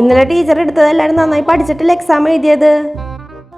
ഇന്നലെ ടീച്ചർ എടുത്തതെല്ലാവരും നന്നായി പഠിച്ചിട്ടില്ല എക്സാം എഴുതിയത്?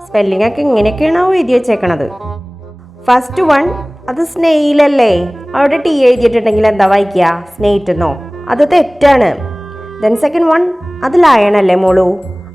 സ്പെല്ലിംഗ് ഒക്കെ ഇങ്ങനെയൊക്കെയാണോ എഴുതി വെച്ചേക്കണത്. ഫസ്റ്റ് വൺ അത് സ്നെയിലല്ലേ അവിടെ ടി എഴുതിയിട്ടുണ്ടെങ്കിൽ എന്താ വായിക്കുക സ്നേഹിറ്റെന്നോ അത് തെറ്റാണ്. ദെൻ സെക്കൻഡ് വൺ അത് ലായണല്ലേ മോളു?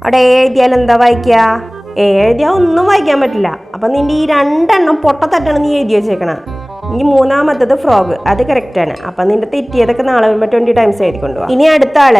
അവിടെ എ എഴുതിയാൽ എന്താ വായിക്കുക എ എഴുതിയാൽ ഒന്നും വായിക്കാൻ പറ്റില്ല. അപ്പം നിന്റെ ഈ രണ്ടെണ്ണം പൊട്ടത്തട്ടാണ് നീ എഴുതി വെച്ചേക്കണം. ഇനി മൂന്നാമത്തത് ഫ്രോഗ് അത് കറക്റ്റാണ് അപ്പം നിന്റെ തെറ്റിയതൊക്കെ നാളെ വരുമ്പോൾ ട്വന്റി ടൈംസ് എഴുതി കൊണ്ടുപോകാം ഇനി അടുത്ത ആൾ.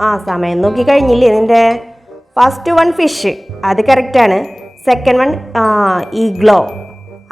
ആ സമയം നോക്കി കഴിഞ്ഞില്ലേ നിന്റെ? ഫസ്റ്റ് വൺ ഫിഷ് അത് കറക്റ്റാണ് സെക്കൻഡ് വൺ ഈഗ്ലോ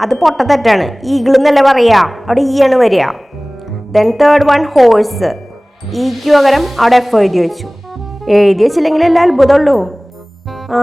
അത് പൊട്ടത്തെറ്റാണ് ഈഗിൾ എന്നല്ലേ പറയാ? അവിടെ ഈ ആണ് വരിക. ദെൻ തേർഡ് വൺ ഹോഴ്സ് ഈക്ക് പകരം അവിടെ എഫ് എഴുതി വെച്ചു. എഴുതി വെച്ചില്ലെങ്കിൽ എല്ലാം അത്ഭുതമുള്ളൂ? ആ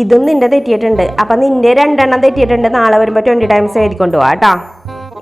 ഇതും നിന്റെ തെറ്റിയിട്ടുണ്ട്. അപ്പം നിന്റെ രണ്ടെണ്ണം തെറ്റിയിട്ടുണ്ട്. നാളെ വരുമ്പോൾ ട്വന്റി ടൈംസ് എഴുതി കൊണ്ടുപോകാം കേട്ടോ.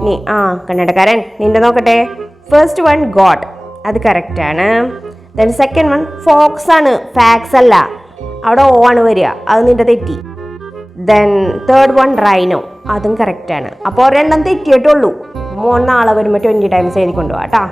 ഇനി ആ കണ്ണടക്കാരൻ നിന്റെ നോക്കട്ടെ. ഫസ്റ്റ് വൺ ഗോഡ് അത് കറക്റ്റാണ് ദെൻ സെക്കൻഡ് വൺ ഫോക്സ് ആണ്. ഫാക്സ് അല്ല. അവിടെ ഓ ആണ് വരിക. അത് നിന്റെ തെറ്റി. ദെൻ തേർഡ് വൺ റൈനോ അതും കറക്റ്റാണ് അപ്പോൾ ഒരെണ്ണം തെറ്റിയിട്ടുള്ളൂ മൂന്നാളെ നാളെ വരുമ്പോൾ ട്വന്റി ടൈംസ് എഴുതി കൊണ്ടുപോകാം കേട്ടാ